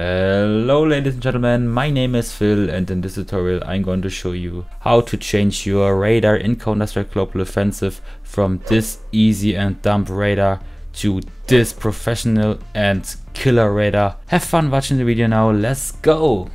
Hello ladies and gentlemen, my name is Phil and in this tutorial I'm going to show you how to change your radar in Counter-Strike Global Offensive from this easy and dumb radar to this professional and killer radar. Have fun watching the video now, let's go!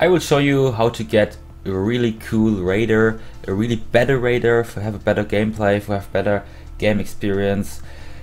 I will show you how to get a really cool radar, a really better radar, for have a better gameplay, for have better game experience.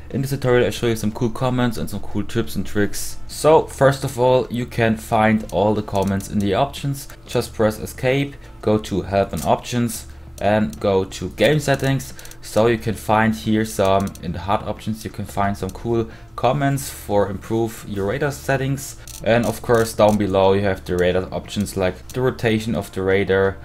In this tutorial I show you some cool comments and some cool tips and tricks. So first of all you can find all the comments in the options. Just press escape, go to help and options and go to game settings. So you can find here some in the HUD options you can find some cool comments for improve your radar settings. And of course down below you have the radar options like the rotation of the radar,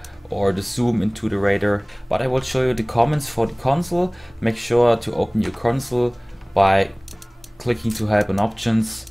or the zoom into the radar. But I will show you the comments for the console. Make sure to open your console by clicking to help and options,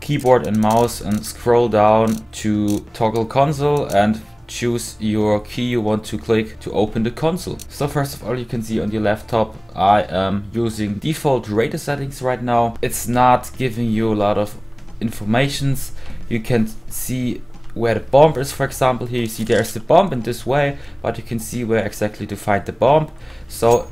keyboard and mouse and scroll down to toggle console and choose your key you want to click to open the console. So first of all you can see on your laptop I am using default radar settings right now. It's not giving you a lot of informations. You can see where the bomb is for example here you see there's the bomb in this way but you can see where exactly to find the bomb so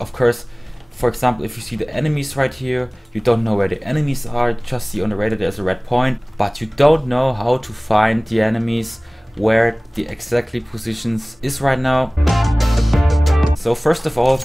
of course for example if you see the enemies right here you don't know where the enemies are just see on the radar there's a red point but you don't know how to find the enemies where the exactly positions is right now so first of all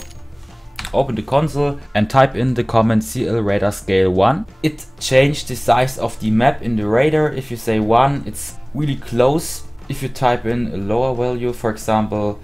open the console and type in the command CL radar scale 1. It changed the size of the map in the radar. If you say 1, it's really close. If you type in a lower value, for example,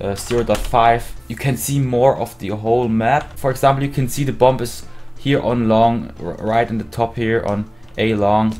uh, 0.5, you can see more of the whole map. For example, you can see the bomb is here on long, right in the top here on A long.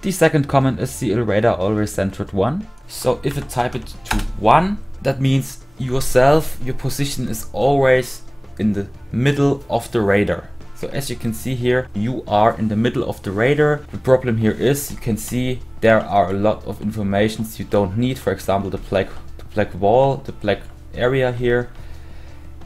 The second comment is CL radar always centered 1. So if you type it to 1, that means yourself, your position is always in the middle of the radar. So as you can see here, you are in the middle of the radar. The problem here is you can see there are a lot of informations you don't need. For example, the black, the black wall, the black area here.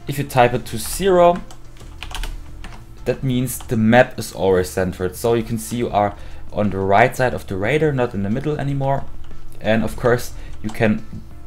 If you type it to zero, that means the map is always centered. So you can see you are on the right side of the radar, not in the middle anymore. And of course, you can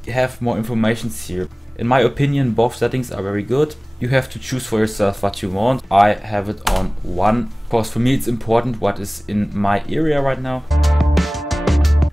have more information here. In my opinion, both settings are very good. You have to choose for yourself what you want. I have it on one, because for me it's important what is in my area right now.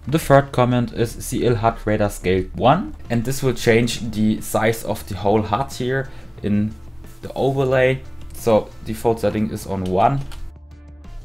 The third comment is CL HUD radar scale 1 and this will change the size of the whole HUD here in the overlay. So default setting is on 1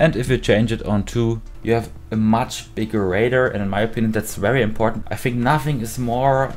and if you change it on 2 you have a much bigger radar and in my opinion that's very important. I think nothing is more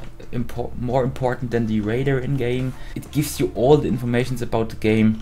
more important than the radar in game. It gives you all the informations about the game,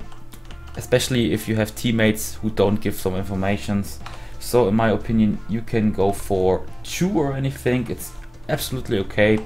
especially if you have teammates who don't give some informations. So in my opinion, you can go for 2 or anything, it's absolutely okay.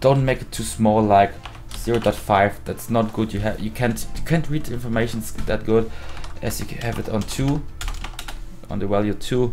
Don't make it too small like 0.5, that's not good. You have you can't you can't read the information that good as you have it on 2 on the value 2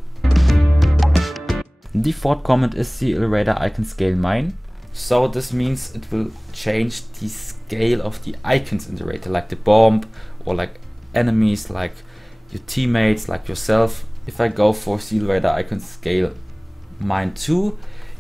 Default comment is CL radar icon scale min. So this means it will change the scale of the icons in the radar, like the bomb or like enemies, like your teammates, like yourself. If I go for CL radar icon scale min 2,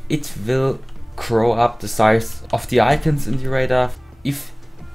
it will grow up the size of the icons in the radar. If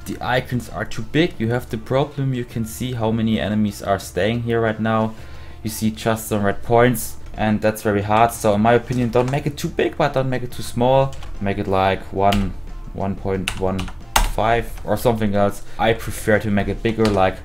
the icons are too big, you have the problem, you can see how many enemies are staying here right now. You see just some red points and that's very hard. So in my opinion, don't make it too big, but don't make it too small. Make it like 1, 1.15 or something else. I prefer to make it bigger, like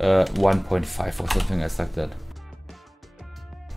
uh, 1.5 or something else like that.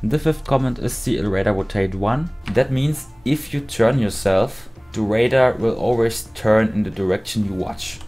The fifth comment is CL radar rotate 1. That means if you turn yourself, the radar will always turn in the direction you watch.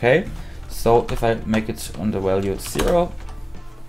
Okay, so if I make it on the value 0,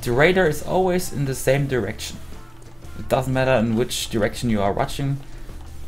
the radar is always in the same direction. It doesn't matter in which direction you are watching,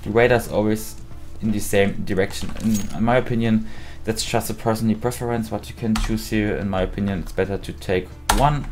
the radar is always in the same direction. In, in my opinion, that's just a personal preference what you can choose here. In my opinion, it's better to take one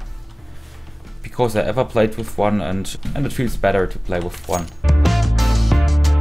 because I ever played with one and, and it feels better to play with one.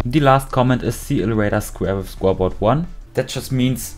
The last comment is CL radar square with scoreboard 1. That just means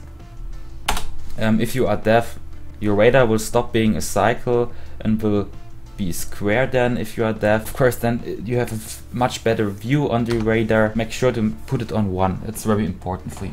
Um, if you are deaf, your radar will stop being a cycle and will be square then if you are deaf. Of course then you have a much better view on the radar. Make sure to put it on 1, it's very important for you.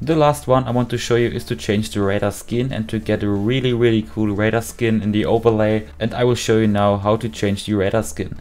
The last one I want to show you is to change the radar skin and to get a really really cool radar skin in the overlay and I will show you now how to change the radar skin.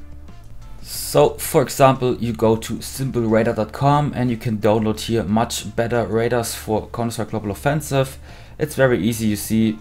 So for example you go to simpleradar.com and you can download here much better radars for Counter-Strike Global Offensive. It's very easy you see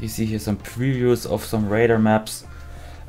you see here some previews of some radar maps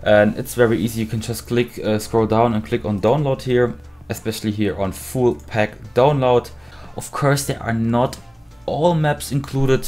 and it's very easy you can just click uh, scroll down and click on download here especially here on full pack download of course, there are not all maps included.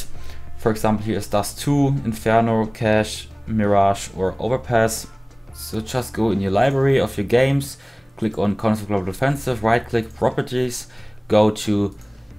For example, here is Dust 2, Inferno, Cache, Mirage or Overpass. So just go in your library of your games, click on Console Global Offensive, right click Properties, go to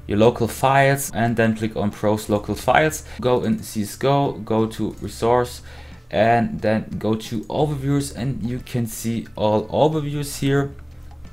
your local files and then click on Browse Local Files. Go in CSGO, go to Resource and then go to Overviews and you can see all overviews here.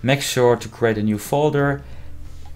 Make sure to create a new folder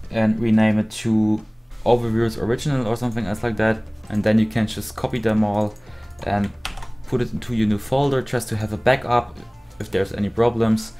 and rename it to overviews original or something else like that and then you can just copy them all and put it into your new folder just to have a backup if there's any problems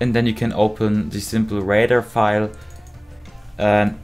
and then you can open the simple radar file and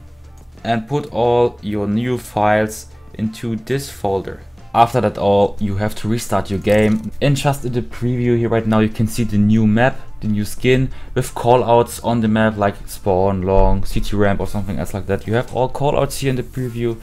and put all your new files into this folder after that all, you have to restart your game. And just in the preview here right now, you can see the new map, the new skin with callouts on the map like spawn, long, city ramp or something else like that. You have all callouts here in the preview.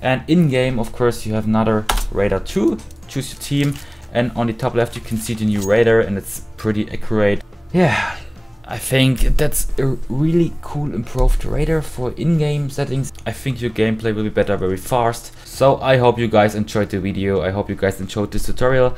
And in game, of course, you have another radar 2. Choose your team. And on the top left, you can see the new radar and it's pretty accurate. Yeah, I think that's a really cool improved radar for in-game settings. I think your gameplay will be better very fast. So I hope you guys enjoyed the video. I hope you guys enjoyed this tutorial.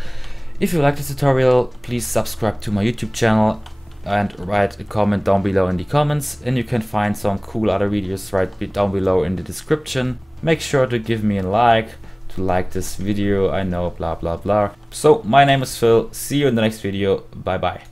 If you like this tutorial, please subscribe to my YouTube channel and write a comment down below in the comments. And you can find some cool other videos right down below in the description. Make sure to give me a like, to like this video, I know blah blah blah. So my name is Phil, see you in the next video, bye bye.